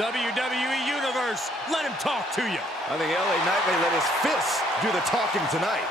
WWE Universe, let him talk to you. I think LA Knight may let his fists do the talking tonight.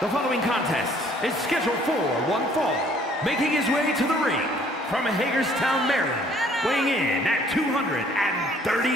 The following contest is scheduled for one fall. Making his way to the ring from Hagerstown, Maryland, weighing in at 230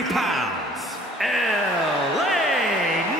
pounds, LA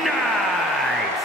Knight.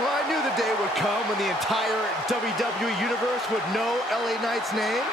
Well, I knew the day would come when the entire WWE Universe would know LA Knight's name.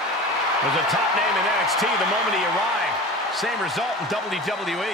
Was a top name in NXT the moment he arrived. Same result in WWE.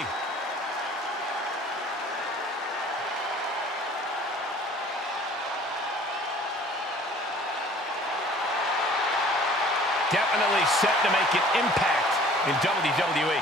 Definitely set to make an impact in WWE.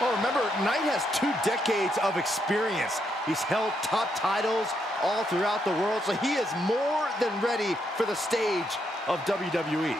Well, remember, Knight has two decades of experience. He's held top titles all throughout the world, so he is more than ready for the stage of WWE.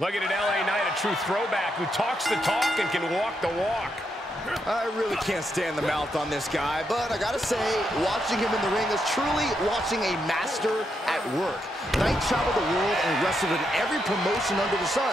Looking at LA Knight, a true throwback who talks the talk and can walk the walk. I really can't stand the mouth on this guy, but I gotta say, watching him in the ring is truly watching a master at work. Knight traveled the world and wrestled in every promotion under the sun.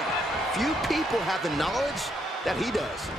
Few people have the knowledge that he does.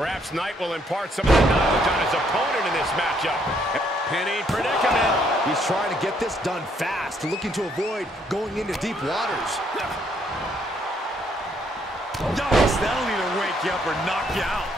Perhaps Knight will impart some of that knowledge on his opponent in this matchup. Penny predicament. He's trying to get this done fast, looking to avoid going into deep waters. Nice, that'll either wake you up or knock you out.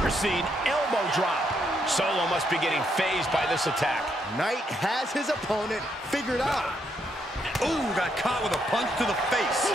Piercing elbow drop. Solo must be getting fazed by this attack. Knight has his opponent figured out. Ooh, got caught with a punch to the face.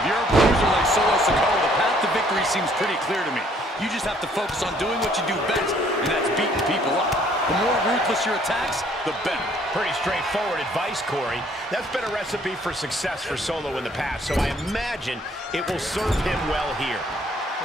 If you're a bruiser like Solo Sikoa, the path to victory seems pretty clear to me. You just have to focus on doing what you do best, and that's beating people up. The more ruthless your attacks, the better. Pretty straightforward advice, Corey. That's been a recipe for success for Solo in the past, so I imagine it will serve him well here.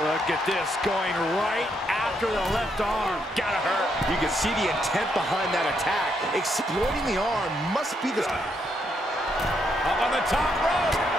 Look at this, going right after the left arm. Gotta hurt. You can see the intent behind that attack. Exploiting the arm must be the... Up on the top rope.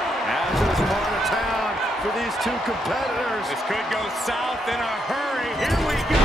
For these two competitors. This could go south in a hurry. Here we go.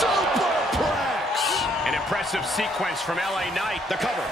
Superplex! An impressive sequence from LA Knight. The cover.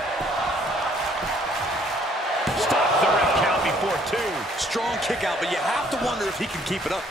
Stops the ref count before two. Strong kick out, but you have to wonder if he can keep it up.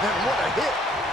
Man, what a hit.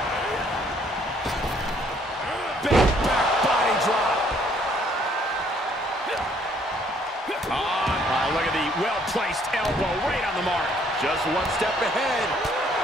Well-placed elbow right on the mark. Just one step ahead.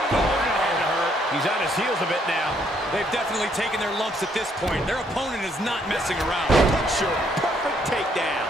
Oh, hard to hurt. He's on his heels a bit now. They've definitely taken their lumps at this point. Their opponent is not messing around. Picture perfect takedown.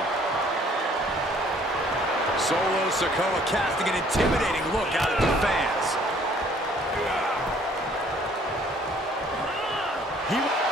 Solo Sikoa casting an intimidating look out at the fans. He...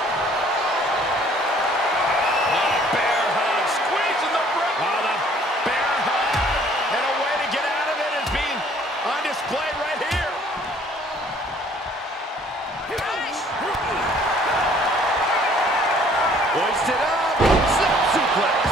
Hoisted up. Snap suplex.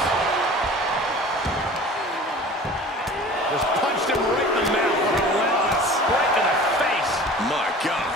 Just punched him right in the mouth. Relentless. Right in the face. My God.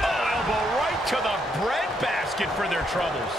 Oh, elbow right to the bread basket for their troubles.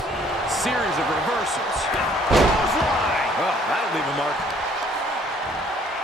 Series of reversals. Clothesline. Oh, that'll leave a mark.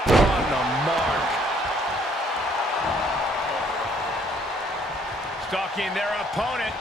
On the mark. Stalking their opponent.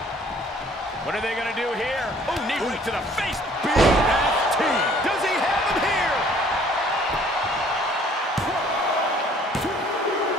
What are they going to do here? Oh, knee right to the face. BFT. Does he have him here?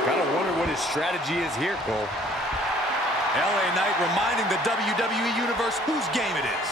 Gotta wonder what his strategy is here, Cole. LA Knight reminding the WWE Universe whose game it is.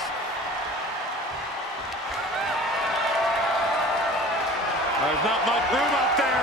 There's not much room up there.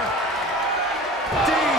Face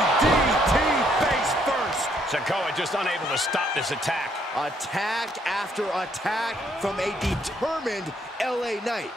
Sikoa just unable to stop this attack. Attack after attack from a determined LA Knight.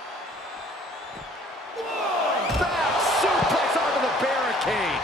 Back suplex onto the barricade.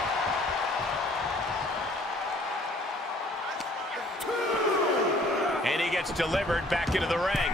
And he gets delivered back into the ring.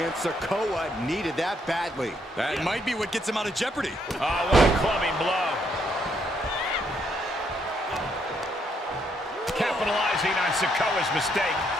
And Sikoa needed that badly. That might be what gets him out of jeopardy. Oh, what a clubbing blow. Capitalizing on Sikoa's mistake.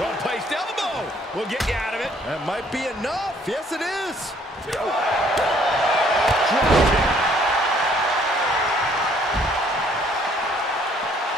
Well placed elbow. We'll get you out of it. That might be enough. Yes, it is.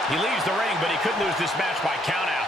He leaves the ring, but he could lose this match by countout.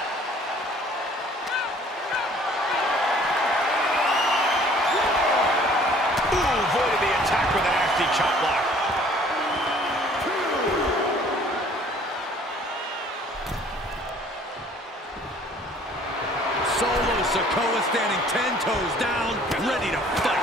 Ooh, avoided the attack with a nasty chop block. Toes down, ready to fight.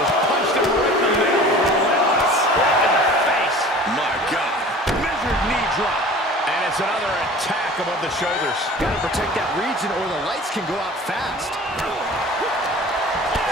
Just punched him right in the middle. Relentless. Right in the face. My God. Measured knee drop. And it's another attack above the shoulders. Got to protect that region or the lights can go out fast.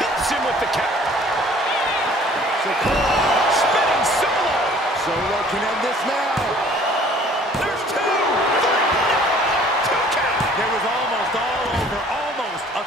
Hits him with the cap. Sikoa. Spinning solo. Solo can end this now.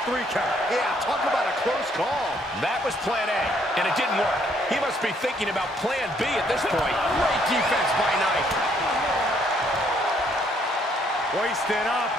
Three count. Yeah, talk about a close call. That was plan A, and it didn't work. He must be thinking about plan B at this point. Great defense by Knight. Hoisted up.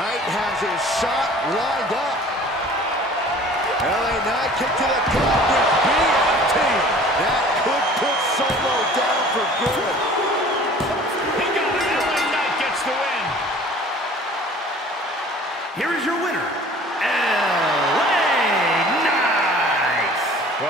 Knight has his shot lined up. LA Knight kick to the gut with BFT. That could put Solo down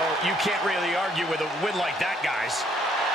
Well, you can't really argue with a win like that, guys.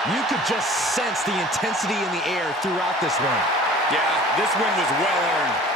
You could just sense the intensity in the air throughout this one. Yeah, this win was well earned.